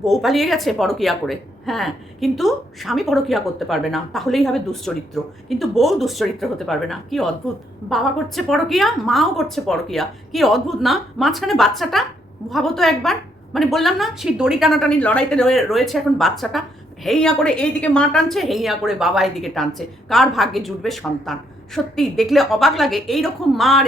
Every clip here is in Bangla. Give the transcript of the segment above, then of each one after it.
বউ পালিয়ে গেছে পরকিয়া করে। হ্যাঁ কিন্তু স্বামী পরকিয়া করতে পারবে না, তাহলেই হবে দুশ্চরিত্র। কিন্তু বউ দুশ্চরিত্র হতে পারবে না। কি অদ্ভুত। বাবা করছে পরকিয়া, মাও করছে পরকিয়া। কি অদ্ভুত না? মাঝখানে বাচ্চাটা, ভাবো তো একবার। মানে বললাম না, সেই দড়ি টানাটানির লড়াইতে রয়ে- রয়েছে এখন বাচ্চাটা। হেইয়া করে এইদিকে মা টানছে, হেইয়া করে বাবা এইদিকে টানছে। কার ভাগ্যে জুটবে সন্তান? সত্যি দেখলে অবাক লাগে, এইরকম মা আর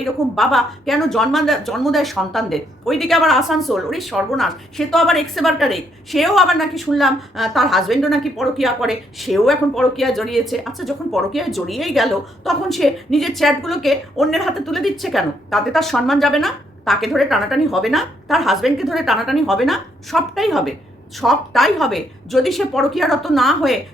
এইরকম বাবা কেন জন্ম জন্ম দেয় সন্তানদের? ওইদিকে আবার আসানসোল, ওরে সর্বনাশ। সে তো আবার এক্সেবারটা রেক সেও আবার নাকি শুনলাম তার হাজবেন্ডও নাকি পরকিয়া করে। সেও এখন পরকিয়া জড়িয়েছে। আচ্ছা যখন পরকিয়ায় জড়িয়েই গেল, তখন সে নিজের চ্যাটগুলোকে অন্যের হাতে তুলে দিচ্ছে কেন? তাতে তার সম্মান যাবে না? তাকে ধরে টানাটানি হবে না? তার হাজব্যান্ডকে ধরে টানাটানি হবে না? সবটাই হবে। সবটাই হবে। যদি সে পরকীয়ারত না হয়ে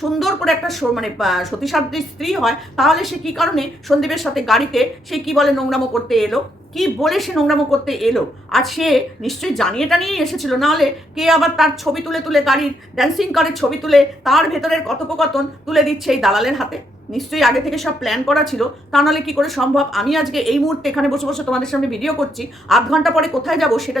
সুন্দর করে একটা মানে সতীসাধ্য স্ত্রী হয়, তাহলে সে কি কারণে সন্দীপের সাথে গাড়িতে সে কি বলে নোংরামো করতে এলো? কি বলে সে নোংরামো করতে এলো? আর সে নিশ্চয়ই জানিয়ে টানিয়েই এসেছিল। নাহলে কে আবার তার ছবি তুলে তুলে গাড়ির ড্যান্সিং করে ছবি তুলে তার ভেতরের কথোপকথন তুলে দিচ্ছে এই দালালের হাতে? নিশ্চয়ই আগে থেকে সব প্ল্যান করা ছিল। তা নাহলে কি করে সম্ভব? আমি আজকে এই মুহূর্তে এখানে বসে বসে তোমাদের সামনে ভিডিও করছি। আধ ঘণ্টা পরে কোথায় যাব? সেটা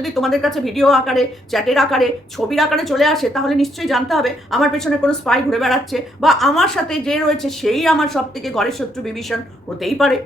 যদি তোমাদের কাছে ভিডিও আকারে চ্যাটের আকারে, ছবির আকারে চলে আসে, তাহলে নিশ্চয়ই জানতে হবে আমার পেছনে কোনো স্পাই ঘুরে বেড়াচ্ছে বা আমার সাথে যে রয়েছে, সেই আমার সব থেকে ঘরের শত্রু বিভীষণ হতেই পারে।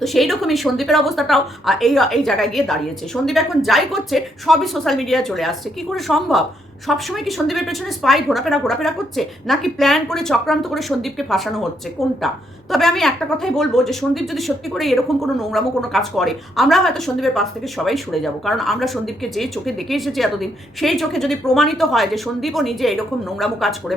তো সেই রকমই সন্দীপের অবস্থাটাও এই এই জায়গায় গিয়ে দাঁড়িয়েছে। সন্দীপ এখন যাই করছে, সবই সোশ্যাল মিডিয়ায় চলে আসছে। কি করে সম্ভব? সবসময় কি সন্দীপের পেছনে স্পাই ঘোরাফেরা ঘোরাফেরা করছে? নাকি প্ল্যান করে চক্রান্ত করে সন্দীপকে ফাঁসানো হচ্ছে? কোনটা? তবে আমি একটা কথাই বলব যে সন্দীপ যদি সত্যি করে এরকম কোনো নোংরামো কোনো কাজ করে, আমরা হয়তো সন্দীপের পাশ থেকে সবাই সরে যাব। কারণ আমরা সন্দীপকে যে চোখে দেখে এসেছি এতদিন, সেই চোখে যদি প্রমাণিত হয় যে সন্দীপও নিজে এরকম নোংরামো কাজ করে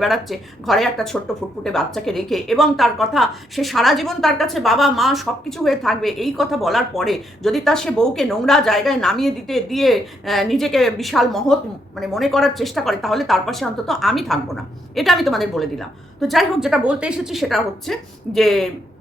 বেড়াচ্ছে, ঘরে একটা ছোট্ট ফুটফুটে বাচ্চাকে রেখে এবং তার কথা সে সারা জীবন তার কাছে বাবা, মা সব কিছু হয়ে থাকবে, এই কথা বলার পরে যদি তার সে বউকে নোংরা জায়গায় নামিয়ে দিতে, দিয়ে নিজেকে বিশাল মহৎ মানে মনে করার চেষ্টা করে, তাহলে তার পাশে অন্তত আমি থাকব না। এটা আমি তোমাদের বলে দিলাম। তো যাই হোক, যেটা বলতে এসেছি সেটা হচ্ছে যে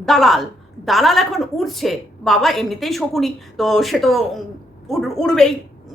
দালাল। দালাল এখন উড়ছে। বাবা, এমনিতেই শকুনি। তো সে তো উড়বেই।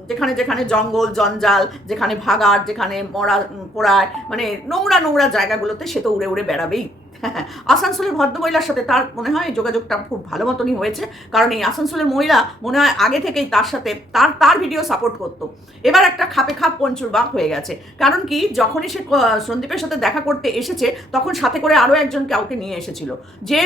যেখানে যেখানে জঙ্গল, জঞ্জাল, যেখানে ভাগার যেখানে মরা, পোড়ায় মানে নোংরা নোংরা জায়গাগুলোতে সে তো উড়ে উড়ে বেড়াবেই। আসানসোলের ভদ্রমহিলার সাথে তার মনে হয় যোগাযোগটা খুব ভালো মতনই হয়েছে। কারণ এই আসানসোলের মহিলা মনে হয় আগে থেকেই তার সাথে তার তার ভিডিও সাপোর্ট করতো। এবার একটা খাপে খাপ পঞ্চুর বাঘ হয়ে গেছে। কারণ কি? যখনই সে সন্দীপের সাথে দেখা করতে এসেছে, তখন সাথে করে আরও একজন কাউকে নিয়ে এসেছিল। যে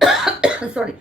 সরি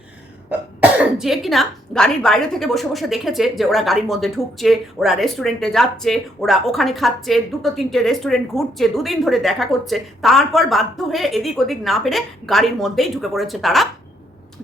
যে কিনা গাড়ির বাইরে থেকে বসে বসে দেখেছে যে ওরা গাড়ির মধ্যে ঢুকছে, ওরা রেস্টুরেন্টে যাচ্ছে, ওরা ওখানে খাচ্ছে, দুটো তিনটে রেস্টুরেন্ট ঘুরছে, দুদিন ধরে দেখা করছে। তারপর বাধ্য হয়ে এদিক ওদিক না পেরে গাড়ির মধ্যেই ঢুকে পড়েছে তারা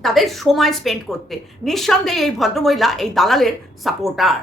তাদের সময় স্পেন্ড করতে। নিঃসন্দেহে এই ভদ্রমহিলা, এই দালালের সাপোর্টার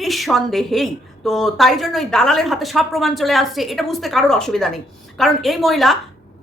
নিঃসন্দেহেই। তো তাই জন্য এই দালালের হাতে সব প্রমাণ চলে আসছে, এটা বুঝতে কারোর অসুবিধা নেই। কারণ এই মহিলা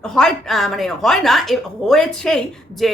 হয় মানে হয় না হয়েছেই যে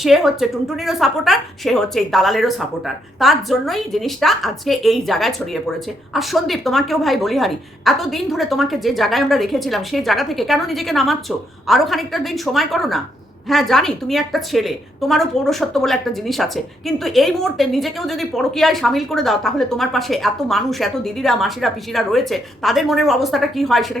সে হচ্ছে টুনটুনিরও সাপোর্টার সে হচ্ছে এই দালালেরও সাপোর্টার তার জন্যই জিনিসটা আজকে এই জায়গায় ছড়িয়ে পড়েছে। আর সন্দীপ, তোমাকেও ভাই বলিহারি এতদিন ধরে তোমাকে যে জায়গায় আমরা রেখেছিলাম, সেই জায়গা থেকে কেন নিজেকে নামাচ্ছ? আরও খানিকটা দিন সময় করো না। হ্যাঁ জানি, তুমি একটা ছেলে, তোমারও পৌরসত্ব বলে একটা জিনিস আছে। কিন্তু এই মুহূর্তে নিজেকেও যদি পরকীয়ায় সামিল করে দাও, তাহলে তোমার পাশে এত মানুষ, এত দিদিরা, মাসিরা, পিসিরা রয়েছে, তাদের মনের অবস্থাটা কি হয় সেটা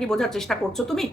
কি বোঝার চেষ্টা করছ তুমি?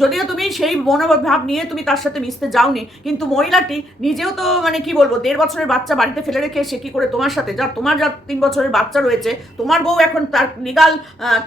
যদিও তুমি সেই মনোভাব নিয়ে তুমি তার সাথে মিশতে যাওনি, কিন্তু মহিলাটি নিজেও তো মানে কি বলব, দেড় বছরের বাচ্চা বাড়িতে ফেলে রেখে সে কি করে তোমার সাথে? যা, তোমার যা তিন বছরের বাচ্চা রয়েছে, তোমার বউ এখন তার লিগাল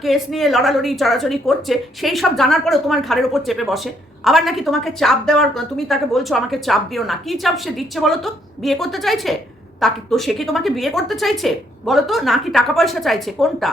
কেস নিয়ে লড়ালড়ি, চড়াচড়ি করছে, সেই সব জানার পরেও তোমার ঘাড়ের ওপর চেপে বসে। আবার নাকি তোমাকে চাপ দেওয়ার, তুমি তাকে বলছো আমাকে চাপ দিও না। কি চাপ সে দিচ্ছে বলো তো? বিয়ে করতে চাইছে? তাকে, তো সে কি তোমাকে বিয়ে করতে চাইছে? বলো তো নাকি টাকা পয়সা চাইছে? কোনটা?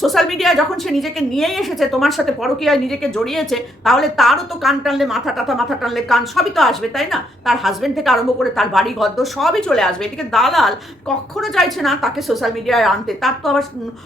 সোশ্যাল মিডিয়ায় যখন সে নিজেকে নিয়েই এসেছে, তোমার সাথে পরকীয়ায় নিজেকে জড়িয়েছে, তাহলে তারও তো কান টানলে মাথা টাথা, মাথা টানলে কান, সবই তো আসবে, তাই না? তার হাজবেন্ড থেকে আরম্ভ করে তার বাড়ি দোর সবই চলে আসবে। এদিকে দালাল কখনো চাইছে না তাকে সোশ্যাল মিডিয়ায় আনতে। তার তো আবার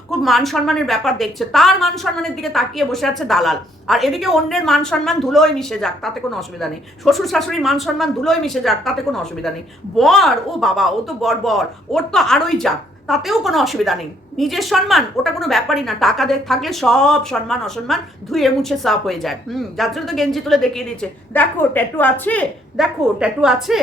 খুব মান সম্মানের ব্যাপার দেখছে। তার মান সম্মানের দিকে তাকিয়ে বসে আছে দালাল। আর এদিকে অন্যের মান সম্মান ধুলোয় মিশে যাক, তাতে কোনো অসুবিধা নেই। শ্বশুর শাশুড়ির মান সম্মান ধুলোয় মিশে যাক, তাতে কোনো অসুবিধা নেই। বর, ও বাবা, ও তো বর বর, ওর তো আরোই যাক তাতেও কোনো অসুবিধা নেই। নিজের সম্মান, ওটা কোনো ব্যাপারই না। টাকা থাকলে সব সম্মান, অসম্মান ধুয়ে মুছে সাফ হয়ে যায়। হুম, যার জন্য তো গেঞ্জি তুলে দেখিয়ে দিচ্ছে দেখো ট্যাটু আছে? দেখো ট্যাটু আছে?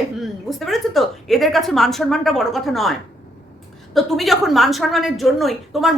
হুম, বুঝতে পেরেছ তো? এদের কাছে মান সম্মানটা বড় কথা নয়। তো তুমি যখন মান সম্মানের জন্যই তোমার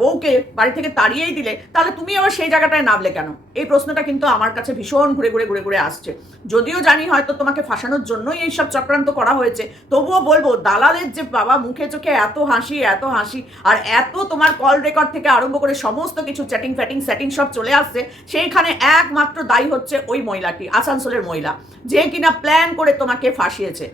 বউকে বাড়ি থেকে তাড়িয়েই দিলে, তাহলে তুমি আবার সেই জায়গাটায় নামলে কেন? এই প্রশ্নটা কিন্তু আমার কাছে ভীষণ ঘুরে ঘুরে ঘুরে ঘুরে আসছে। যদিও জানি হয়তো তোমাকে ফাঁসানোর জন্যই এইসব চক্রান্ত করা হয়েছে, তবুও বলব, দালালের যে বাবা মুখে চোখে এত হাসি এত হাসি, আর এত তোমার কল রেকর্ড থেকে আরম্ভ করে সমস্ত কিছু চ্যাটিং ফ্যাটিং সেটিং সব চলে আসছে, সেইখানে একমাত্র দায়ী হচ্ছে ওই মহিলাটি, আসানসোলের মহিলা, যে কিনা প্ল্যান করে তোমাকে ফাঁসিয়েছে।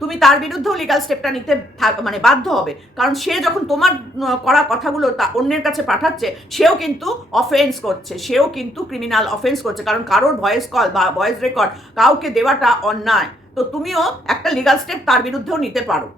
তুমি তার বিরুদ্ধেও লিগাল স্টেপটা নিতে মানে বাধ্য হবে। কারণ সে যখন তোমার করা কথাগুলো তা অন্যের কাছে পাঠাচ্ছে, সেও কিন্তু অফেন্স করছে, সেও কিন্তু ক্রিমিনাল অফেন্স করছে। কারণ কারোর ভয়েস কল বা ভয়েস রেকর্ড কাউকে দেওয়াটা অন্যায়। তো তুমিও একটা লিগাল স্টেপ তার বিরুদ্ধেও নিতে পারো।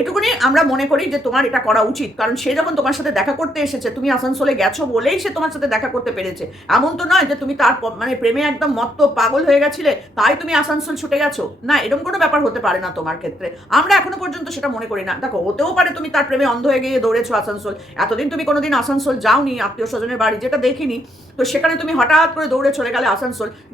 এটুকুনি আমরা মনে করি যে তোমার এটা করা উচিত। কারণ সে যখন তোমার সাথে দেখা করতে এসেছে, তুমি আসানসোলে গেছো বলেই সে তোমার সাথে দেখা করতে পেরেছে। এমন তো নয় যে তুমি তার মানে প্রেমে একদম মত্ত পাগল হয়ে গেছিলে, তাই তুমি আসানসোল ছুটে গেছো। না এরকম কোনো ব্যাপার হতে পারে না তোমার ক্ষেত্রে। আমরা এখনও পর্যন্ত সেটা মনে করি না। দেখো, হতেও পারে তুমি তার প্রেমে অন্ধ হয়ে গিয়ে দৌড়েছো আসানসোল। এতদিন তুমি কোনোদিন আসানসোল যাওনি আত্মীয় স্বজনের বাড়ি যেটা দেখিনি। তো সেখানে তুমি হঠাৎ করে দৌড়ে চলে গেলে আসানসোল।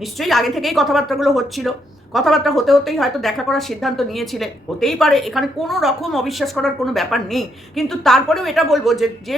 নিশ্চয়ই আগে থেকেই কথাবার্তাগুলো হচ্ছিল। কথাবার্তা হতে হতেই হয়তো দেখা করার সিদ্ধান্ত নিয়েছিলে। হতেই পারে, এখানে কোনো রকম অবিশ্বাস করার কোনো ব্যাপার নেই। কিন্তু তারপরেও এটা বলব যে যে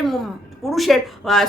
পুরুষের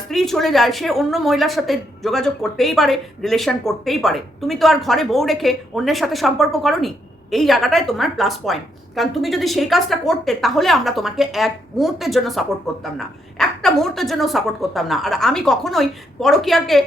স্ত্রী চলে যায়, সে অন্য মহিলার সাথে যোগাযোগ করতেই পারে রিলেশন করতেই পারে। তুমি তো আর ঘরে বউ রেখে অন্যের সাথে সম্পর্ক করনি। এই জায়গাটায় তোমার প্লাস পয়েন্ট কারণ তুমি যদি সেই কাজটা করতে, তাহলে আমরা তোমাকে এক মুহূর্তের জন্য সাপোর্ট করতাম না। একটা মুহূর্তের জন্য সাপোর্ট করতাম না। আর আমি কখনোই পরকিয়াকে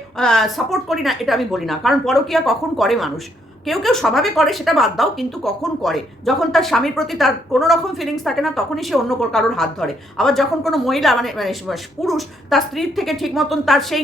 সাপোর্ট করি না, এটা আমি বলি না। কারণ পরকিয়া কখন করে মানুষ? কেউ কেউ স্বভাবে করে সেটা বাদ দাও, কিন্তু কখন করে? যখন তার স্বামীর প্রতি তার কোনো রকম ফিলিংস থাকে না, তখনই সে অন্য কারোর হাত ধরে। আবার যখন কোনো মহিলা মানে মানে পুরুষ, তার স্ত্রীর থেকে ঠিক মতন তার সেই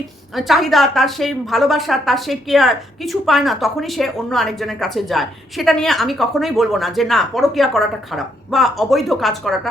চাহিদা, তার সেই ভালোবাসা, তার সেই কেয়ার কিছু পায় না, তখনই সে অন্য আরেকজনের কাছে যায়। সেটা নিয়ে আমি কখনোই বলব না যে, না, পরকিয়া করাটা খারাপ বা অবৈধ কাজ করাটা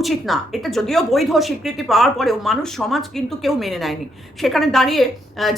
উচিত না। এটা যদিও বৈধ স্বীকৃতি পাওয়ার পরেও মানুষ, সমাজ কিন্তু কেউ মেনে নেয়নি। সেখানে দাঁড়িয়ে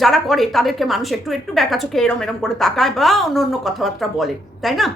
যারা করে তাদেরকে মানুষ একটু একটু দেখা চোখে এরম এরম করে তাকায় বা অন্য অন্য কথাবার্তা বলে, তাই না?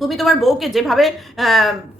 তুমি তোমার বউকে যেভাবে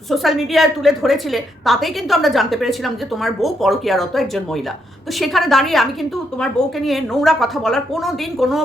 সোশ্যাল মিডিয়ায় তুলে ধরেছিলে, তাতেই কিন্তু আমরা জানতে পেরেছিলাম যে তোমার বউ পরকীয়ারত একজন মহিলা। তো সেখানে দাঁড়িয়ে আমি কিন্তু তোমার বউকে নিয়ে নোংরা কথা বলার কোনো দিন কোনো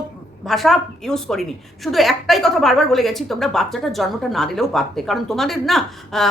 ভাষা ইউজ করিনি। শুধু একটাই কথা বারবার বলে গেছি, তোমরা বাচ্চাটার জন্মটা না দিলেও পারতে। কারণ তোমাদের না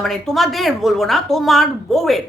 মানে তোমাদের বলব না, তোমার বউয়ের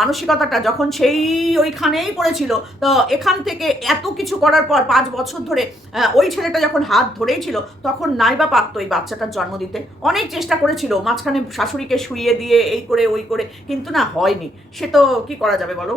মানসিকতাটা যখন সেই ওইখানেই পড়েছিল, তো এখান থেকে এত কিছু করার পর পাঁচ বছর ধরে ওই ছেলেটা যখন হাত ধরেই ছিল, তখন নাই বা পারত ওই বাচ্চাটার জন্ম দিতে। অনেক চেষ্টা করেছিল, মাঝখানে শাশুড়িকে শুইয়ে দিয়ে এই করে, ওই করে, কিন্তু না হয়নি। সে তো কি করা যাবে বলো?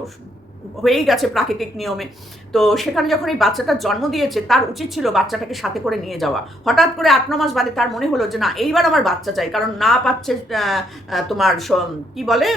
হয়েই গেছে প্রাকৃতিক নিয়মে। তো সেখানে যখন এই বাচ্চাটার জন্ম দিয়েছে, তার উচিত ছিল বাচ্চাটাকে সাথে করে নিয়ে যাওয়া। হঠাৎ করে আট, ন মাস বাদে তার মনে হলো যে, না, এইবার আমার বাচ্চা চাই। কারণ না পাচ্ছে তোমার কি বলে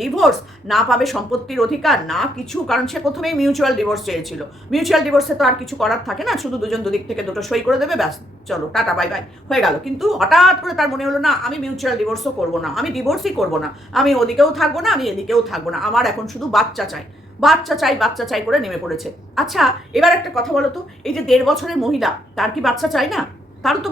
ডিভোর্স না পাবে সম্পত্তির অধিকার, না কিছু, কারণ সে প্রথমেই মিউচুয়াল ডিভোর্স চেয়েছিল। মিউচুয়াল ডিভোর্সে তো আর কিছু করার থাকে না, শুধু দুজন দুদিক থেকে দুটো সই করে দেবে, ব্যাস, চলো, টাটা বাই বাই হয়ে গেল। কিন্তু হঠাৎ করে তার মনে হলো, না, আমি মিউচুয়াল ডিভোর্সও করব না, আমি ডিভোর্সই করব না। আমি ওদিকেও থাকব না, আমি এদিকেও থাকব না। আমার এখন শুধু বাচ্চা চাই। বাচ্চা চাই বাচ্চা চাই করে নেমে পড়েছে। আচ্ছা এবার একটা কথা বলো তো, এই যে দেড় বছরের মহিলা, তার কি বাচ্চা চাই না? তারও তো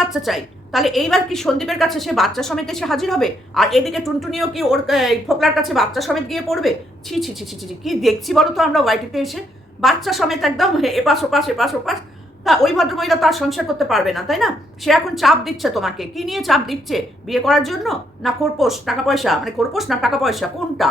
বাচ্চা চাই। তাহলে এইবার কি সন্দীপের কাছে সে বাচ্চা সমেত এসে হাজির হবে? আর এদিকে টুনটুনিও কি ওর ফোকলার কাছে বাচ্চা সমেত গিয়ে পড়বে? ছি ছি ছি ছি ছি কি দেখছি বলো তো আমরা ওয়াইটিতে এসে? বাচ্চা সমেত একদম এপাশ, ওপাশ এপাশ, ওপাশ। তা ওই ভদ্রমহিলা তার সংসার করতে পারবে না, তাই না? সে এখন চাপ দিচ্ছে তোমাকে। কি নিয়ে চাপ দিচ্ছে? বিয়ে করার জন্য? না খোরপোশ, টাকা পয়সা? মানে খোরপোশ না টাকা পয়সা? কোনটা?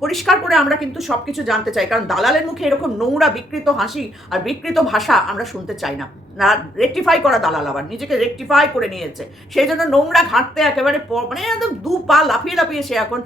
পরিষ্কার করে আমরা কিন্তু সব কিছু জানতে চাই। কারণ দালালের মুখে এরকম নোংরা বিকৃত হাসি আর বিকৃত ভাষা আমরা শুনতে চাই না। না রেকটিফাই করা দালাল আবার, নিজেকে রেকটিফাই করে নিয়েছে। সেই জন্য নোংরা ঘাঁটতে একেবারে মানে একদম দু পা লাফিয়ে লাফিয়ে সে এখন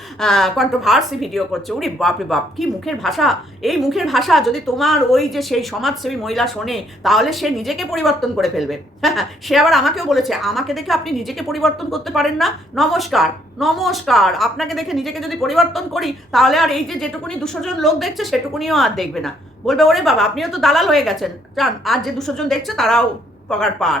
কন্ট্রোভার্সি ভিডিও করছে। উনি বাপরে বাপ, কি মুখের ভাষা? এই মুখের ভাষা যদি তোমার ওই যে সেই সমাজসেবী মহিলা শোনে, তাহলে সে নিজেকে পরিবর্তন করে ফেলবে। সে আবার আমাকেও বলেছে, আমাকে দেখে আপনি নিজেকে পরিবর্তন করতে পারেন না? নমস্কার নমস্কার, আপনাকে দেখে নিজেকে যদি পরিবর্তন করি, তাহলে আর এই যে যেটুকুনি দুশো জন লোক দেখছে, সেটুকুনিও আর দেখবে না। বলবে, ওরে বাবা, আপনিও তো দালাল হয়ে গেছেন। জান আর যে দুশো জন দেখছে তারাও পগার পার।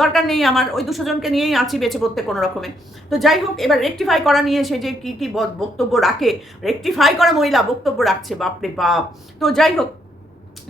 দরকার নেই আমার, ওই দুশো জনকে নিয়েই আছি বেঁচে পড়তে কোনো রকমে। তো যাই হোক, এবার রেকটিফাই করা নিয়ে সে যে কী কী বক্তব্য রাখে রেকটিফাই করা মহিলা বক্তব্য রাখছে, বাপরে বাপ। তো যাই হোক,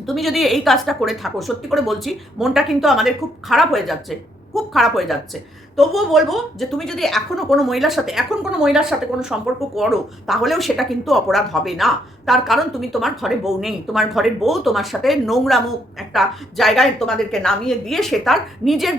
তুমি যদি এই কাজটা করে থাকো, সত্যি করে বলছি, মনটা কিন্তু আমাদের খুব খারাপ হয়ে যাচ্ছে, খুব খারাপ হয়ে যাচ্ছে। তবুও বলব যে তুমি যদি এখনও কোনো মহিলার সাথে, এখন কোনো মহিলার সাথে কোনো সম্পর্ক করো, তাহলেও সেটা কিন্তু অপরাধ হবে না। তার কারণ তুমি তোমার ঘরে বউ নেই। তোমার ঘরের বউ তোমার সাথে নোংরামো একটা জায়গায় তোমাদেরকে নামিয়ে দিয়ে সে তার নিজের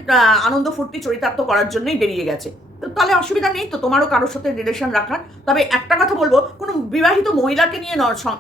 আনন্দ ফুর্তি চরিতার্থ করার জন্যই বেরিয়ে গেছে। তো তাহলে অসুবিধা নেই তো তোমারও কারোর সাথে রিলেশন রাখার। তবে একটা কথা বলব, কোনো বিবাহিত মহিলাকে নিয়ে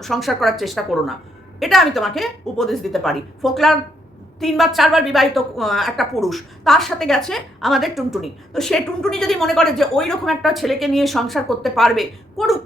সংসার করার চেষ্টা করো না। এটা আমি তোমাকে উপদেশ দিতে পারি। ফোকলার তিনবার, চারবার বিবাহিত একটা পুরুষ, তার সাথে গেছে আমাদের টুনটুনি। তো সে টুনটুনি যদি মনে করে যে ওই রকম একটা ছেলেকে নিয়ে সংসার করতে পারবে, করুক,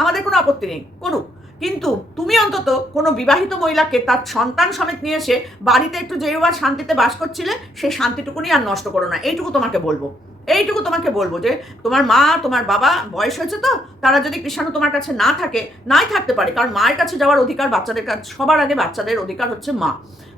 আমাদের কোনো আপত্তি নেই, করুক। কিন্তু তুমি অন্তত কোনো বিবাহিত মহিলাকে তার সন্তান সমেত নিয়ে এসে বাড়িতে একটু যেবার শান্তিতে বাস করছিলে, সেই শান্তিটুকুনি আর নষ্ট করো না। এইটুকু তোমাকে বলব। এইটুকু তোমাকে বলব যে তোমার মা, তোমার বাবা বয়স হয়েছে তো, তারা যদি কৃষাণু তোমার কাছে না থাকে, নাই থাকতে পারে, কারণ মায়ের কাছে যাওয়ার অধিকার বাচ্চাদের কাছে, সবার আগে বাচ্চাদের অধিকার হচ্ছে মা।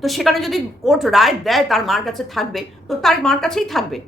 তো সেখানে যদি কোর্ট রায় দেয় তার মার কাছে থাকবে, তো তার মার কাছেই থাকবে।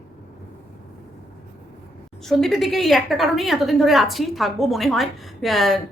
সন্দীপের দিকে এই একটা কারণেই এতদিন ধরে আছি, থাকব মনে হয়।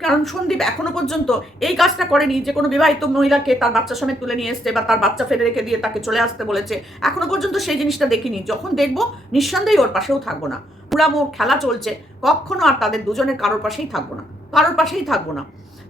কারণ সন্দীপ এখনও পর্যন্ত এই কাজটা করেনি যে কোনো বিবাহিত মহিলাকে তার বাচ্চা সমেত তুলে নিয়ে এসছে বা তার বাচ্চা ফেলে রেখে দিয়ে তাকে চলে আসতে বলেছে। এখনও পর্যন্ত সেই জিনিসটা দেখিনি। যখন দেখব, নিঃসন্দেহে ওর পাশেও থাকব না। পুরামো খেলা চলছে, কখনো আর তাদের দুজনের কারোর পাশেই থাকব না। কারোর পাশেই থাকব না।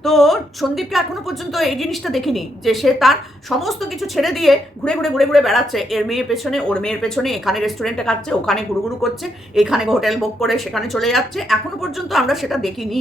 তো সন্দীপকে এখনও পর্যন্ত এই জিনিসটা দেখিনি যে সে তার সমস্ত কিছু ছেড়ে দিয়ে ঘুরে ঘুরে ঘুরে ঘুরে বেড়াচ্ছে। এর মেয়ের পেছনে, ওর মেয়ের পেছনে, এখানে রেস্টুরেন্টে খাচ্ছে, ওখানে ঘুরুঘুরু করছে, এখানে হোটেল বুক করে সেখানে চলে যাচ্ছে। এখনও পর্যন্ত আমরা সেটা দেখিনি।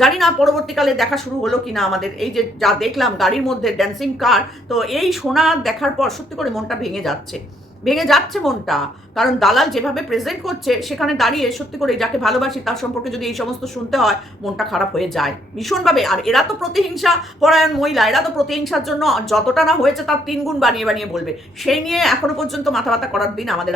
জানি না পরবর্তীকালে দেখা শুরু হলো কিনা আমাদের। এই যে যা দেখলাম গাড়ির মধ্যে ড্যান্সিং কার তো এই সোনা দেখার পর সত্যি করে মনটা ভেঙে যাচ্ছে। ভেঙে যাচ্ছে মনটা। কারণ দালাল যেভাবে প্রেজেন্ট করছে, সেখানে দাঁড়িয়ে সত্যি করে যাকে ভালোবাসি তার সম্পর্কে যদি এই সমস্ত শুনতে হয়, মনটা খারাপ হয়ে যায়। ভীষণভাবে। আর এরা তো প্রতিহিংসা পরায়ণ মহিলা, এরা তো প্রতিহিংসার জন্য যতটা না হয়েছে তার তিন গুণ বানিয়ে বানিয়ে বলবে। সেই নিয়ে এখনও পর্যন্ত মাথা ব্যথা করার দিন আমাদের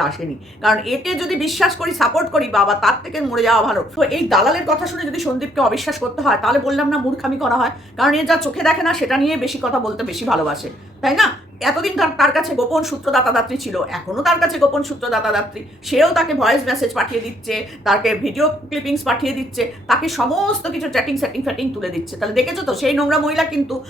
আসেনি। কারণ একে যদি বিশ্বাস করি সাপোর্ট করি, বাবা, তার থেকে মরে যাওয়া ভালো। তো এই দালালের কথা শুনে যদি সন্দীপকে অবিশ্বাস করতে হয়, তাহলে বললাম না, মূর্খামি করা হয়। কারণ এ যা চোখে দেখে না, সেটা নিয়ে বেশি কথা বলতে বেশি ভালোবাসে। তাই না? এতদিন তার তার কাছে গোপন সূত্রদাতাদাত্রী ছিল এখনও তার কাছে গোপন সূত্রদাতাদাত্রী। সেও তাকে ভয়েস মেসেজ পাঠিয়ে দিচ্ছে, তাকে ভিডিও ক্লিপিংস পাঠিয়ে দিচ্ছে, তাকে সমস্ত কিছু চ্যাটিং স্যাটিং ফ্যাটিং তুলে দিচ্ছে। তাহলে দেখেছ তো, সেই নোংরা মহিলা কিন্তু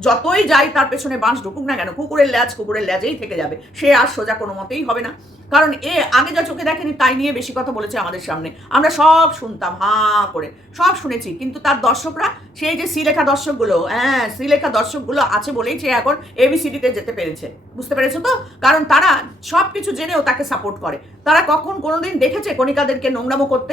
যতই যায় তার পেছনে বাঁশ ঢুকুক না কেন, কুকুরের ল্যাজ কুকুরের ল্যাজেই থেকে যাবে। সে আর সোজা কোনো মতেই হবে না। কারণ এ আগে যা চোখে দেখেনি তাই নিয়ে বেশি কথা বলেছে আমাদের সামনে। আমরা সব শুনতাম, হাঁ করে। সব শুনেছি, কিন্তু তার দর্শকরা, সেই যে শ্রীলেখা দর্শকগুলো হ্যাঁ শ্রীলেখা দর্শকগুলো আছে বলেই সে এখন এবিসিডিতে যেতে পেরেছে। বুঝতে পেরেছ তো? কারণ তারা সব কিছু জেনেও তাকে সাপোর্ট করে। তারা কখন কোনোদিন দেখেছে কণিকাদেরকে নোংরামো করতে?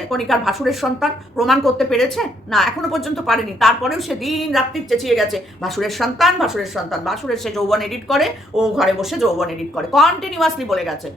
কণিকার ভাসুরের সন্তান প্রমাণ করতে পেরেছে? না, এখনও পর্যন্ত পারেনি। তারপরেও সে দিন রাত্রি চেঁচিয়ে গেছে, ভাসুরের সন্তান ভাসুরের সন্তান। ভাসুরের সে যৌবন এডিট করে, ও ঘরে বসে যৌবন এডিট করে। কন্টিনিউয়াসলি বলে গেছে।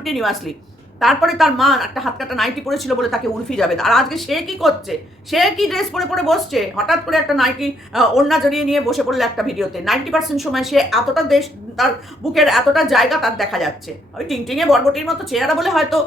কন্টিনিউয়াসলি তারপরে তার মা একটা হাত কাটা নাইটি পরেছিল বলে তাকে উর্ফি যাবে। আর আজকে সে কি করছে? সে কি ড্রেস পরে পরে বসছে? হঠাৎ করে একটা নাইটি ওড়না জড়িয়ে নিয়ে বসে পড়ল একটা ভিডিওতে। নাইনটি পার্সেন্ট সময় সে এতটা দেশ, তার বুকের এতটা জায়গা তার দেখা যাচ্ছে। ওই টিংটিংয়ে বরবটির মতো চেহারা বলে হয়তো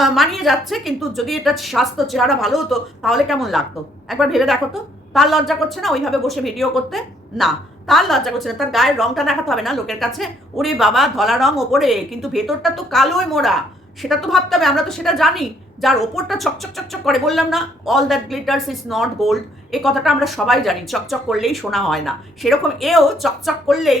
মানিয়ে যাচ্ছে, কিন্তু যদি এটা স্বাস্থ্য চেহারা ভালো হতো, তাহলে কেমন লাগতো? একবার ভেবে দেখো তো। তার লজ্জা করছে না ওইভাবে বসে ভিডিও করতে? না। তার লজ্জা করছে না, তার গায়ের রংটা দেখাতে হবে না লোকের কাছে। ওরে বাবা, ধলা রং ওপরে, কিন্তু ভেতরটা তো কালোই মোড়া। সেটা তো ভাবতে হবে, আমরা তো সেটা জানি। যার ওপরটা চকচক চকচক করে, বললাম না all that glitters is not gold এই কথাটা আমরা সবাই জানি, চকচক করলেই শোনা হয় না। সেরকম এও চকচক করলেই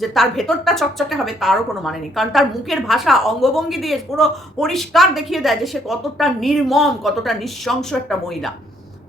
যে তার ভেতরটা চকচকে হবে, তারও কোনো মানে নেই। কারণ তার মুখের ভাষা অঙ্গভঙ্গি দিয়ে পুরো পরিষ্কার দেখিয়ে দেয় যে সে কতটা নির্মম, কতটা নিঃশংস একটা মহিলা।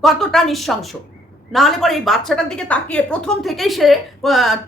কতটা নিঃশংস। নাহলে পরে এই বাচ্চাটার দিকে তাকিয়ে প্রথম থেকেই সে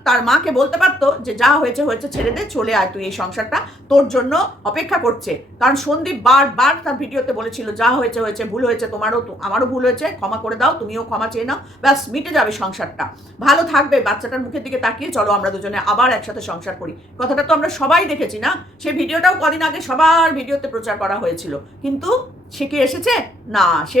তার মাকে বলতে পারতো যে, যা হয়েছে হয়েছে, ছেড়ে দে, চলে আয় তুই এই সংসারটা। তোর জন্য অপেক্ষা করছে। কারণ সন্দীপ বারবার তার ভিডিওতে বলেছিল, যা হয়েছে হয়েছে, ভুল হয়েছে তোমারও আমারও ভুল হয়েছে, ক্ষমা করে দাও, তুমিও ক্ষমা চেয়ে নাও, ব্যাস, মিটে যাবে সংসারটা। ভালো থাকবে, বাচ্চাটার মুখের দিকে তাকিয়ে, চলো আমরা দুজনে আবার একসাথে সংসার করি। কথাটা তো আমরা সবাই দেখেছি না? সেই ভিডিওটাও কদিন আগে সবার ভিডিওতে প্রচার করা হয়েছিল। কিন্তু সে কি এসেছে? না, সে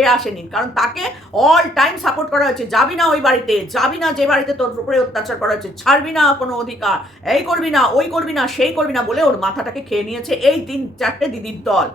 আসেনি। কারণ তাকে অল টাইম সাপোর্ট করা হয়েছে। যাবি না ওই বাড়িতে, যাবি না যে বাড়িতে তোর উপরে অত্যাচার করা হচ্ছে ছাড়বি না কোনো অধিকার। এই করবি না, ওই করবি না, সেই করবি না বলে ওর মাথাটাকে খেয়ে নিয়েছে এই তিন চারটে দিদির দল।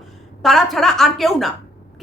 তারা ছাড়া আর কেউ না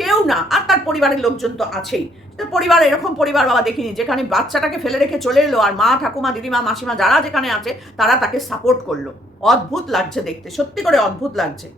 কেউ না। আর তার পরিবারের লোকজন তো আছেই। পরিবার, এরকম পরিবার বাবা দেখিনি, যেখানে বাচ্চাটাকে ফেলে রেখে চলে এলো আর মা, ঠাকুমা, দিদিমা, মাসিমা যারা যেখানে আছে, তারা তাকে সাপোর্ট করল। অদ্ভুত লাগছে দেখতে, সত্যি করে অদ্ভুত লাগছে।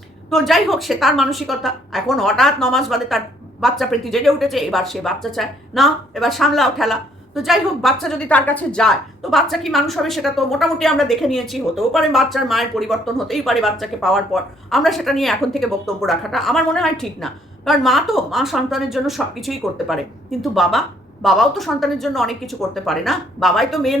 তো যাই হোক, সে তার মানসিকতা। এখন হঠাৎ নমাজ বাদে তার বাচ্চা প্রীতি জেগে উঠেছে, এবার সে বাচ্চা চায়, না, এবার সামলাও ঠেলা। তো যাই হোক, বাচ্চা যদি তার কাছে যায়, তো বাচ্চা কি মানুষ হবে সেটা তো মোটামুটি আমরা দেখে নিয়েছি, হতেও পারে বাচ্চার মায়ের পরিবর্তন হতেই পারে বাচ্চাকে পাওয়ার পর। আমরা সেটা নিয়ে এখন থেকে বক্তব্য রাখাটা আমার মনে হয় ঠিক না। কারণ মা তো, মা সন্তানের জন্য সব কিছুই করতে পারে। কিন্তু বাবা বাবাও তো সন্তানের জন্য অনেক কিছু করতে পারে না। বাবাই তো মেন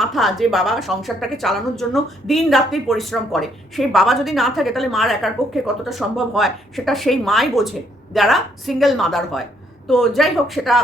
মাথা যে বাবা সংসারটাকে চালানোর জন্য দিন রাত্রি পরিশ্রম করে। সেই বাবা যদি না থাকে তাহলে মার একার পক্ষে কতটা সম্ভব হয় সেটা সেই মাই বোঝে, যারা সিঙ্গেল মাদার হয়। তো যাই হোক, সেটা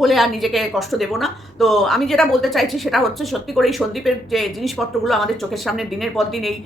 বলে আর নিজেকে কষ্ট দেব না। তো আমি যেটা বলতে চাইছি সেটা হচ্ছে, সত্যি করে এই সন্দীপের যে জিনিসপত্রগুলো আমাদের চোখের সামনে দিনের পর দিন এই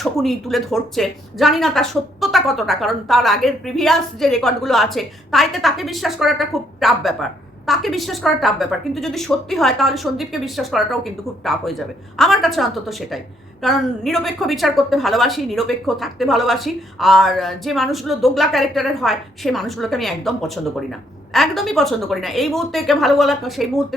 শকুনি তুলে ধরছে, জানি না তার সত্যতা কতটা, কারণ তার আগের প্রিভিয়াস যে রেকর্ডগুলো আছে, তাইতে তাকে বিশ্বাস করাটা খুব টাফ ব্যাপার। তাকে বিশ্বাস করা টাফ ব্যাপার। কিন্তু যদি সত্যি হয়, তাহলে সন্দীপকে বিশ্বাস করাটাও কিন্তু খুব টাফ হয়ে যাবে। আমার কাছে অন্তত সেটাই। কারণ নিরপেক্ষ বিচার করতে ভালোবাসি, নিরপেক্ষ থাকতে ভালোবাসি, আর যে মানুষগুলো দোগলা ক্যারেক্টারের হয়, সেই মানুষগুলোকে আমি একদম পছন্দ করি না। একদমই পছন্দ করি না। এই মুহূর্তে একে ভালো বলা, সেই মুহূর্তে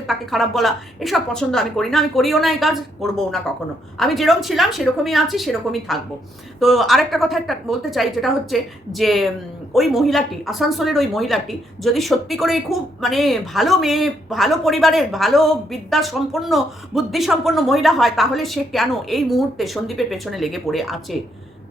তাকে খারাপ বলা, এসব পছন্দ আমি করি না। আমি করিও না এই কাজ করব না কখনো। আমি যেরকম ছিলাম, সেরকমই আছি, সেরকমই থাকব। তো আরেকটা কথা একটা বলতে চাই, যেটা হচ্ছে যে ওই মহিলাটি, আসানসোলের ওই মহিলাটি যদি সত্যি করে খুব মানে ভালো মেয়ে, ভালো পরিবারের, ভালো বিদ্যা সম্পন্ন, বুদ্ধি সম্পন্ন মহিলা হয়, তাহলে সে কেন এই মুহূর্তে সন্দীপের পেছনে লেগে পড়ে আছে?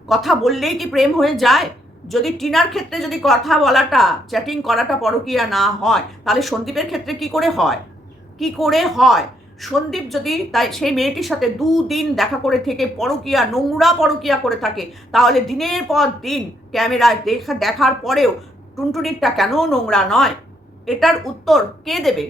কথা বললেই কি প্রেম হয়ে যায়? যদি টিনার ক্ষেত্রে যদি কথা বলাটা চ্যাটিং করাটা পরকীয়া না হয়, তাহলে সন্দীপের ক্ষেত্রে কি করে হয়? কি করে হয়? সন্দীপ যদি তাই সেই মেয়েটির সাথে দুদিন দেখা করে থেকে পরকিয়া, নোংরা পরকীয়া করে থাকে, তাহলে দিনের পর দিন ক্যামেরায় দেখা, দেখার পরেও টুনটুনিরটা কেন নোংরা নয়? এটার উত্তর কে দেবে?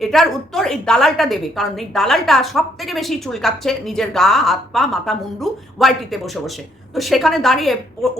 এটার উত্তর এই দালালটা দেবে। কারণ এই দালালটা সব থেকে বেশি চুলকাচ্ছে নিজের গা, হাত, পা, মাথা, মুন্ডু, ওয়াইটিতে বসে বসে। তো সেখানে দাঁড়িয়ে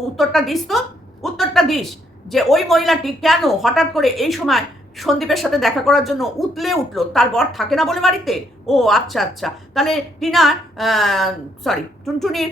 উত্তরটা দিস তো? উত্তরটা দিস যে ওই মহিলাটি কেন হঠাৎ করে এই সময় সন্দীপের সাথে দেখা করার জন্য উতলে উঠল। তার বর থাকে না বলে বাড়িতে? ও আচ্ছা আচ্ছা। তাহলে টিনার সরি টুনটুনির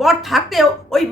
বর থাকতেও ওই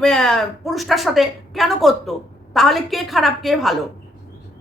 পুরুষটার সাথে কেন করতো? তাহলে কে খারাপ, কে ভালো?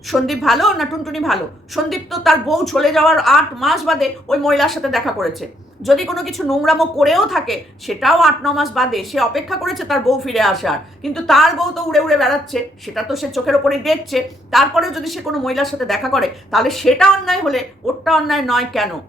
সন্দীপ ভালো না টুনটুনি ভালো? সন্দীপ তো তার বউ চলে যাওয়ার আট মাস বাদে ওই মহিলার সাথে দেখা করেছে। যদি কোনো কিছু নোংরামো করেও থাকে, সেটাও আট, ন মাস বাদে। সে অপেক্ষা করেছে তার বউ ফিরে আসার। কিন্তু তার বউ তো উড়ে উড়ে বেড়াচ্ছে, সেটা তো সে চোখের ওপরে দেখছে। তারপরেও যদি সে কোনো মহিলার সাথে দেখা করে, তাহলে সেটা অন্যায় হলে ওরটা অন্যায় নয় কেন?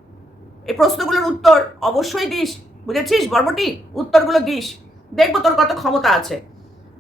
এই প্রশ্নগুলোর উত্তর অবশ্যই দিস। বুঝেছিস বর্বটি? উত্তরগুলো দিস। দেখব তোর কত ক্ষমতা আছে।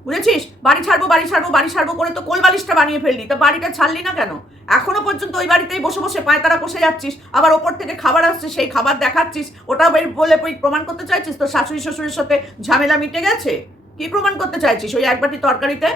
বুঝেছিস? বাড়ি ছাড়বো বাড়ি ছাড়বো বাড়ি ছাড়বো করে তো কোল বালিশটা বানিয়ে ফেললি। তা বাড়িটা ছাড়লি না কেন? এখনও পর্যন্ত ওই বাড়িতেই বসে বসে পায়তারা কষে যাচ্ছিস, আবার ওপর থেকে খাবার আসছে, সেই খাবার দেখাচ্ছিস। ওটা বলে প্রমাণ করতে চাইছিস? তো শাশুড়ি শ্বশুরের সাথে ঝামেলা মিটে গেছে? কি প্রমাণ করতে চাইছিস ওই এক বাটি তরকারিতে?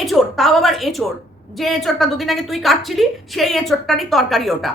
এঁচড়, তাও আবার এঁচড়। যে এঁচড়টা দুদিন আগে তুই কাটছিলি, সেই এঁচড়টারই তরকারি ওটা।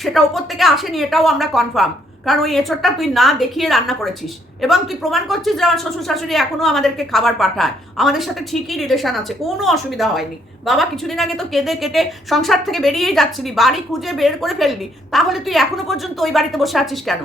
সেটা ওপর থেকে আসেনি, এটাও আমরা কনফার্ম কারণ ওই এঁচড়টা তুই না দেখিয়ে রান্না করেছিস। এবং তুই প্রমাণ করছিস যে আমার শ্বশুর শাশুড়ি এখনও আমাদেরকে খাবার পাঠায়। আমাদের সাথে ঠিকই রিলেশন আছে, কোনো অসুবিধা হয়নি। বাবা কিছুদিন আগে তো কেঁদে কেটে সংসার থেকে বেরিয়েই যাচ্ছিলি, বাড়ি খুঁজে বের করে ফেললি। তাহলে তুই এখনও পর্যন্ত ওই বাড়িতে বসে আছিস কেন?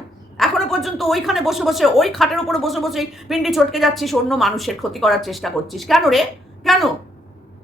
এখনও পর্যন্ত ওইখানে বসে বসে, ওই খাটের উপরে বসে বসেই পিন্ডি চটকে যাচ্ছিস, অন্য মানুষের ক্ষতি করার চেষ্টা করছিস। কেন রে? কেন?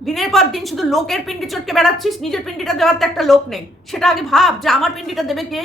দিনের পর দিন শুধু লোকের পিন্ডি চটকে বেড়াচ্ছিস, নিজের পিন্ডিটা দেওয়ার তো একটা লোক নেই। সেটা আগে ভাব যে আমার পিন্ডিটা দেবে কে?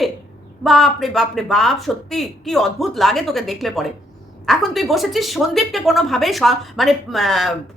বাপরে বাপরে, বাপ, সত্যি কি অদ্ভুত লাগে তোকে দেখলে পরে। এখন তুই বসেছিস সন্দীপকে কোনোভাবে মানে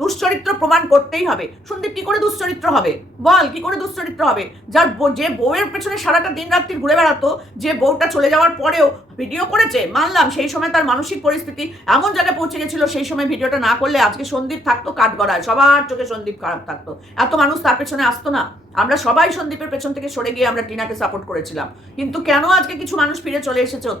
দুশ্চরিত্র প্রমাণ করতেই হবে। সন্দীপ কি করে দুশ্চরিত্র হবে? বল, কি করে দুশ্চরিত্র হবে? যার যে বউয়ের পেছনে সারাটা দিন রাত্রি ঘুরে বেড়াতো, যে বউটা চলে যাওয়ার পরেও ভিডিও করেছে, মানলাম সেই সময় তার মানসিক পরিস্থিতি এমন জায়গায় পৌঁছে গেছিল, সেই সময় ভিডিওটা না করলে আজকে সন্দীপ থাকতো কাঠগড়ায়, সবার চোখে সন্দীপ খারাপ থাকতো। এত মানুষ তার পেছনে আসতো না। আমরা সবাই সন্দীপের পেছন থেকে সরে গিয়ে আমরা টিনাকে সাপোর্ট করেছিলাম। কিন্তু কেন আজকে কিছু মানুষ ফিরে চলে এসেছে ওর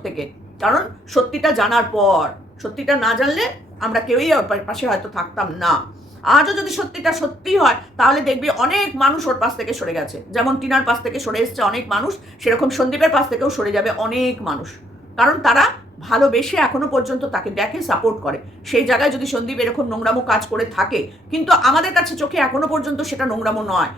থেকে? কারণ সত্যিটা জানার পর, সত্যিটা না জানলে আমরা কেউই ওর পাশে হয়তো থাকতাম না। আজও যদি সত্যিটা সত্যি হয়, তাহলে দেখবি অনেক মানুষ ওর পাশ থেকে সরে গেছে। যেমন টিনার পাশ থেকে সরে এসেছে অনেক মানুষ, সেরকম সন্দীপের পাশ থেকেও সরে যাবে অনেক মানুষ। কারণ তারা ভালোবেসে এখনও পর্যন্ত তাকে দেখে সাপোর্ট করে। সেই জায়গায় যদি সন্দীপ এরকম নোংরামো কাজ করে থাকে, কিন্তু আমাদের কাছে চোখে এখনও পর্যন্ত সেটা নোংরামো নয়।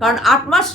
কারণ আট মাস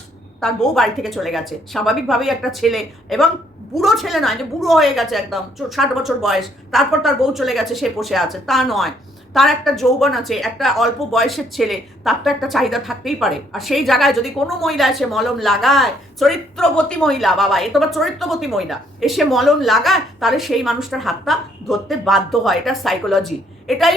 তার বউ বাড়ি থেকে চলে গেছে। স্বাভাবিকভাবেই একটা ছেলে এবং বুড়ো ছেলে নয় যে বুড়ো হয়ে গেছে একদম ষাট বছর বয়স। তারপর তার বউ চলে গেছে, সে বসে আছে। তা নয়। তার একটা যৌবন আছে, একটা অল্প বয়সের ছেলে, তার তো একটা চাহিদা থাকতেই পারে। আর সেই জায়গায় যদি কোনো মহিলা এসে মলম লাগায়, চরিত্রবতী মহিলা, বাবা, এ তো আবার চরিত্রবতী মহিলা, এসে মলম লাগায়, তাহলে সেই মানুষটার হাতটা ধরতে বাধ্য হয়, এটা সাইকোলজি এটাই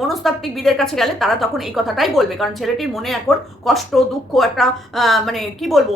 মনস্তাত্ত্বিক বিদের কাছে গেলে তারা তখন এই কথাটাই বলবে, কারণ ছেলেটির মনে এখন কষ্ট, দুঃখ, একটা মানে কি বলব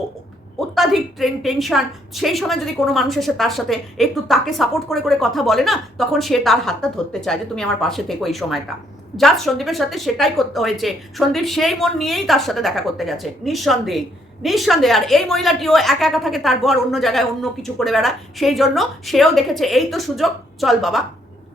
অত্যাধিক ট্রেন টেনশন, সেই সময় যদি কোনো মানুষ এসে তার সাথে একটু তাকে সাপোর্ট করে করে কথা বলে না, তখন সে তার হাতটা ধরতে চায় যে, তুমি আমার পাশে থেকো এই সময়টা। জাস্ট সন্দীপের সাথে সেটাই করতে হয়েছে। সন্দীপ সেই মন নিয়েই তার সাথে দেখা করতে গেছে। নিঃসন্দেহে নিঃসন্দেহে। আর এই মহিলাটিও একা একা থাকে, তার বর অন্য জায়গায় অন্য কিছু করে বেড়ায়। সেই জন্য সেও দেখেছে, এই তো সুযোগ, চল বাবা,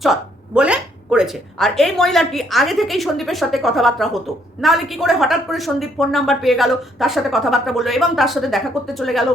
চল। বলে করেছে। আর এই মহিলাটি আগে থেকেই সন্দীপের সাথে কথাবার্তা হতো। নাহলে কি করে হঠাৎ করে সন্দীপ ফোন নাম্বার পেয়ে গেল, তার সাথে কথাবার্তা বলল এবং তার সাথে দেখা করতে চলে গেল,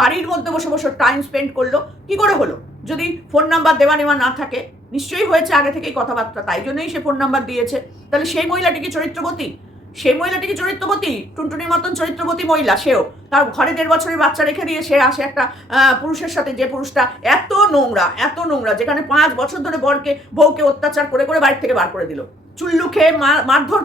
গাড়ির মধ্যে বসে বসে টাইম স্পেন্ড করল, কি করে হলো? যদি ফোন নাম্বার দেওয়া নেওয়া না থাকে, নিশ্চয়ই হয়েছে আগে থেকেই কথাবার্তা, তাই জন্যই সে ফোন নাম্বার দিয়েছে। তাহলে সেই মহিলাটি কি চরিত্রবতী? সেই মহিলাটি কি চরিত্রবতী? টুনটুনির মতন চরিত্রবতী মহিলা, সেও। তার ঘরে দেড় বছরের বাচ্চা রেখে দিয়ে সে আসে একটা পুরুষের সাথে। যে পুরুষটা এত নোংরা এত নোংরা, যেখানে পাঁচ বছর ধরে বরকে, বউকে অত্যাচার করে করে বাড়ি থেকে বার করে দিল। চুল্লু খেয়ে মার- মারধর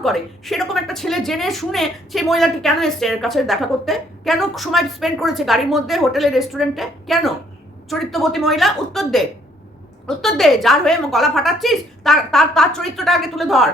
করে। সেরকম একটা ছেলে জেনে শুনে সেই মহিলাটি কেন এসছে এর কাছে দেখা করতে? কেন সময় স্পেন্ড করেছে গাড়ির মধ্যে, হোটেলে রেস্টুরেন্টে কেন? চরিত্রবতী মহিলা, উত্তর দে। উত্তর দে, যার হয়ে গলা ফাটাচ্ছিস, তার তার তার চরিত্রটা আগে তুলে ধর।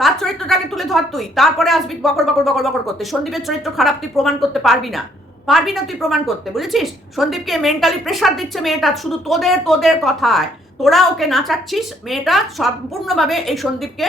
তার চরিত্রটাকে তুলে ধর তুই। তারপরে আসবি বকর বকর বকর বকর করতে। সন্দীপের চরিত্র খারাপ, তুই প্রমাণ করতে পারবি না। পারবি না তুই প্রমাণ করতে, বুঝেছিস? সন্দীপকে মেন্টালি প্রেশার দিচ্ছে মেয়েটা শুধু তোদের তোদের কথায়। তোরা ওকে নাচাচ্ছিস মেয়েটা সম্পূর্ণভাবে এই সন্দীপকে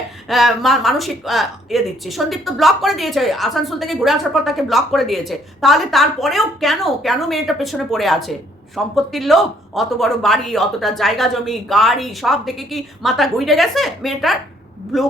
মানসিক ইয়ে দিচ্ছে। সন্দীপ তো ব্লক করে দিয়েছে, আসানসোল থেকে ঘুরে আসার পর তাকে ব্লক করে দিয়েছে। তাহলে তারপরেও কেন কেন মেয়েটা পেছনে পড়ে আছে? সম্পত্তির লোভ? অত বড় বাড়ি, অতটা জায়গা জমি, গাড়ি, সব দেখে কি মাথা গুইড়ে গেছে মেয়েটার? ব্লু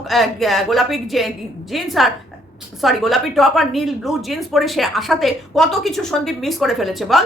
গোলাপি জিন্স আর সরি গোলাপি টপ আর নীল ব্লু জিন্স পরে সে আসাতে কত কিছু সন্দীপ মিস করে ফেলেছে, বল।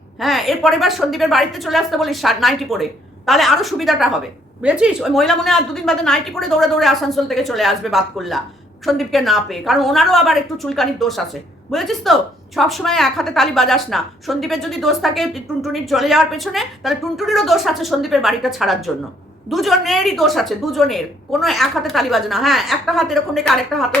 হ্যাঁ এরপরে এবার সন্দীপের বাড়িতে চলে আসতে বলিস নাইটি পরে। তাহলে আরও সুবিধাটা হবে, বুঝেছিস? ওই মহিলা মনে আর দুদিন বাদে নাইটি পরে দৌড়ে দৌড়ে আসানসোল থেকে চলে আসবে বাদ করলা সন্দীপকে না পেয়ে। কারণ ওনারও আবার একটু চুলকানির দোষ আছে, বুঝেছিস তো? সবসময় এক হাতে তালি বাজাস না। সন্দীপের যদি দোষ থাকে টুনটুনির চলে যাওয়ার পেছনে, তাহলে টুনটুনিরও দোষ আছে সন্দীপের বাড়িটা ছাড়ার জন্য। দুজনেরই দোষ আছে, দুজনের। কোনো এক হাতে তালি বাজানো হ্যাঁ একটা হাত এরকম রেখে আরেকটা হাতেও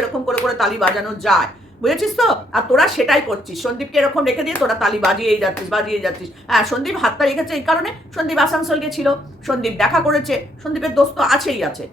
এরকম করে করে তালি বাজানো যায়। বুঝেছিস তো? আর তোরা সেটাই করছিস। সন্দীপকে এরকম রেখে দিয়ে তোরা তালি বাজিয়েই যাচ্ছিস বাজিয়ে যাচ্ছিস। হ্যাঁ সন্দীপ হাতটা রেখেছে এই কারণে সন্দীপ আসানসোল গেছিল, সন্দীপ দেখা করেছে, সন্দীপের দোষ তো আছেই আছে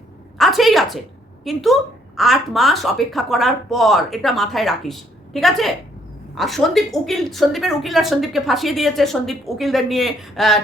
আছেই আছে। কিন্তু আট মাস অপেক্ষা করার পর এটা মাথায় রাখিস, ঠিক আছে? আর সন্দীপ উকিল, সন্দীপের উকিলরা সন্দীপকে ফাঁসিয়ে দিয়েছে, সন্দীপ উকিলদের নিয়ে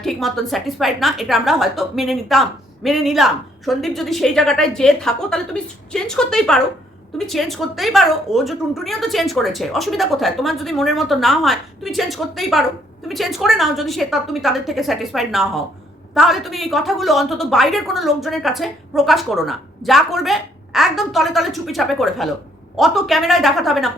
ঠিক মতন স্যাটিসফাইড না, এটা আমরা হয়তো মেনে নিতাম। মেনে নিলাম। সন্দীপ, যদি সেই জায়গাটায় যে থাকো, তাহলে তুমি চেঞ্জ করতেই পারো। তুমি চেঞ্জ করতেই পারো। ও যে টুনটুনিও তো চেঞ্জ করেছে। অসুবিধা কোথায়? তোমার যদি মনের মতো না হয়, তুমি চেঞ্জ করতেই পারো। তুমি চেঞ্জ করে নাও। যদি সে তার তুমি তাদের থেকে স্যাটিসফাইড না হও, তাহলে তুমি এই কথাগুলো অন্তত বাইরের কোনো লোকজনের কাছে প্রকাশ করো না। যা করবে, একদম তলে তলে চুপি চাপে করে ফেলো। অত ক্যামেরায় দেখাতে হবে না,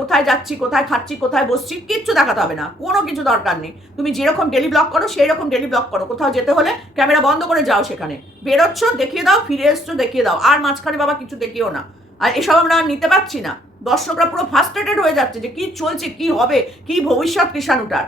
কোথায় যাচ্ছি, কোথায় খাচ্ছি, কোথায় বসছি, কিচ্ছু দেখাতে হবে না, কোনো কিছু দরকার নেই। তুমি যেরকম ডেলি ব্লগ করো সেই রকম ডেলি ব্লগ করো, কোথাও যেতে হলে ক্যামেরা বন্ধ করে যাও সেখানে। বেরোচ্ছ, দেখিয়ে দাও, ফিরে এসছো, দেখিয়ে দাও, আর মাঝখানে বাবা কিছু দেখিও না। আর এসব আমরা নিতে পারছি না। দর্শকরা পুরো ফার্স্ট্রেটেড হয়ে যাচ্ছে যে কি চলছে, কি হবে, কি ভবিষ্যৎ কৃষাণুটার।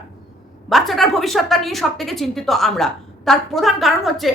বাচ্চাটার ভবিষ্যৎটা নিয়ে সব থেকে চিন্তিত আমরা। তার প্রধান কারণ হচ্ছে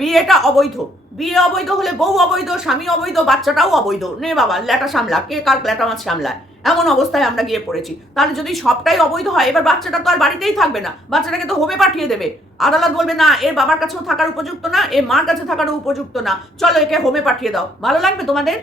বিয়েটা অবৈধ। বিয়ে অবৈধ হলে বউ অবৈধ, স্বামী অবৈধ, বাচ্চাটাও অবৈধ। নে বাবা, ল্যাটা সামলা কে কার ল্যাটা মাছ সামলায়? এমন অবস্থায় আমরা গিয়ে পড়েছি। তাহলে যদি সবটাই অবৈধ হয়, এবার বাচ্চাটা তো আর বাড়িতেই থাকবে না। বাচ্চাটাকে তো হোমে পাঠিয়ে দেবে। আদালত বলবে, না, এর বাবার কাছেও থাকার উপযুক্ত না এর মার কাছে থাকারও উপযুক্ত না। চলো একে হোমে পাঠিয়ে দাও। ভালো লাগবে তোমাদের?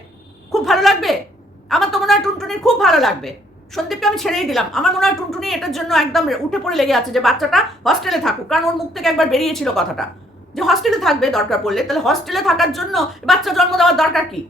খুব ভালো লাগবে? আমার তো মনে হয় টুনটুনির খুব ভালো লাগবে। সন্দীপকে আমি ছেড়েই দিলাম। আমার মনে হয় টুনটুনি এটার জন্য একদম উঠে পড়ে লেগে আছে যে বাচ্চাটা হস্টেলে থাকুক। কারণ ওর মুখ থেকে একবার বেরিয়েছিল কথাটা। যে হস্টেলে থাকবে দরকার পড়লে তাহলে হস্টেলে থাকার জন্য বাচ্চা জন্ম দেওয়ার দরকার কি?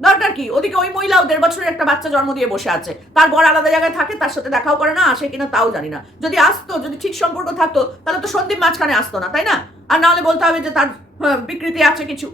দরকার কি? ওদিকে ওই মহিলাও দেড় বছরের একটা বাচ্চা জন্ম দিয়ে বসে আছে। তার বর আলাদা জায়গায় থাকে তার সাথে দেখাও করে না আসে কিনা তাও জানি না। যদি আসতো যদি ঠিক সম্পর্ক থাকতো তাহলে তো সন্দীপ মাঝখানে আসতো না তাই না? আর নাহলে বলতে হবে যে তার হ্যাঁ, বিকৃতি আছে কিছু।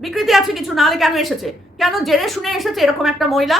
বিকৃতি আছে কিছু নাহলে কেন এসেছে? কেন জেনে শুনে এসেছে এরকম একটা মহিলা?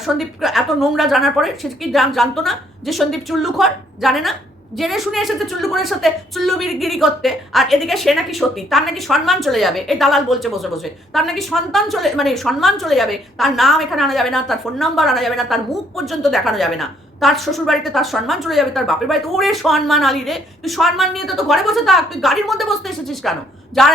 সন্দীপ এত নোংরা জানার পরে সে কি জান- জানতো না যে সন্দীপ চুল্লুখর জানে না? জেনে শুনে এসেছে চুল্লুকুরের সাথে চুল্লুগিরি করতে আর এদিকে সে নাকি সত্যি, তার নাকি সম্মান চলে যাবে। এই দালাল বলছে, বসে বসে। তার নাকি সন্তান চলে মানে সম্মান চলে যাবে। তার নাম এখানে আনা যাবে না, তার ফোন নাম্বার আনা যাবে না, তার মুখ পর্যন্ত দেখানো যাবে না। তার শ্বশুর বাড়িতে তার সম্মান চলে যাবে, তার বাপের বাড়িতে। ওরে সম্মান আলি রে, তুই সম্মান নিয়ে তো তো ঘরে বসে থাক, তুই গাড়ির মধ্যে বসতে এসেছিস কেন? যার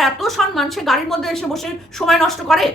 এত সম্মান, সে গাড়ির মধ্যে এসে বসে সময় নষ্ট করে।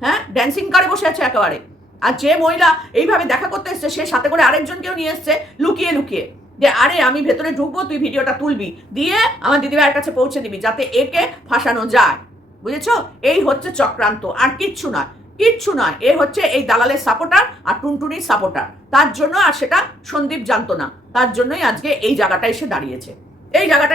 হ্যাঁ? ড্যান্সিং কারে বসে আছে একেবারে। আর যে মহিলা এইভাবে দেখা করতে এসছে, সে সাথে করে আরেকজনকেও নিয়ে এসছে, লুকিয়ে লুকিয়ে। যে আরে আমি ভেতরে ঢুকবো, তুই ভিডিওটা তুলবি। দিয়ে আমার দিদিভাইয়ের কাছে পৌঁছে দিবি, যাতে একে ফাঁসানো যায়। বুঝেছ? এই হচ্ছে চক্রান্ত, আর কিচ্ছু নয়। কিচ্ছু নয়, এ হচ্ছে এই দালালের সাপোর্টার আর টুনটুনির সাপোর্টার। তার জন্য আর সেটা সন্দীপ জানতো না। তার জন্যই আজকে এই জায়গাটা এসে দাঁড়িয়েছে। এই জায়গাটা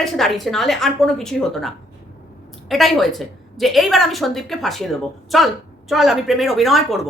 এসে দাঁড়িয়েছে, নাহলে আর কোনো কিছুই হতো না। এটাই হয়েছে যে এইবার আমি সন্দীপকে ফাঁসিয়ে দেবো। চল চল, আমি প্রেমের অভিনয় করব।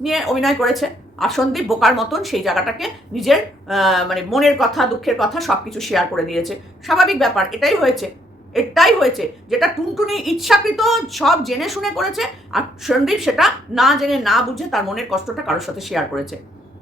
নিয়ে অভিনয় করেছে। আর সন্দীপ বোকার মতন সেই জায়গাটাকে নিজের মানে মনের কথা, দুঃখের কথা সব কিছু শেয়ার করে দিয়েছে। স্বাভাবিক ব্যাপার, এটাই হয়েছে। এটাই হয়েছে যেটা টুনটুনি ইচ্ছাকৃত সব জেনে শুনে করেছে আর সন্দীপ সেটা না জেনে না বুঝে তার মনের কষ্টটা কারোর সাথে শেয়ার করেছে,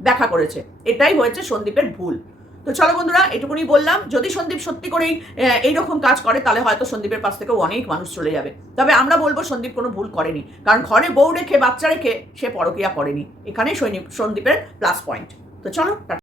দেখা করেছে। এটাই হয়েছে সন্দীপের ভুল। তো চলো বন্ধুরা, এটুকুনি বললাম। যদি সন্দীপ সত্যি করেই এইরকম কাজ করে, তাহলে হয়তো সন্দীপের পাশ থেকেও অনেক মানুষ চলে যাবে। তবে আমরা বলব সন্দীপ কোনো ভুল করেনি। কারণ ঘরে বউ রেখে বাচ্চা রেখে সে পরকিয়া করেনি। এখানেই সৈনিক, সন্দীপের প্লাস পয়েন্ট তো চলো।